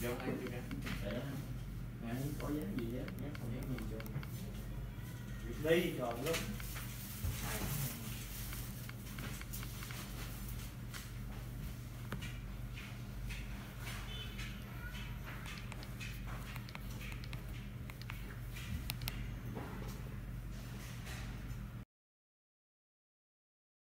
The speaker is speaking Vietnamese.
vô đây chưa kìa để đó có giá gì á nhắc không nhắc gì cho đi tròn lắm.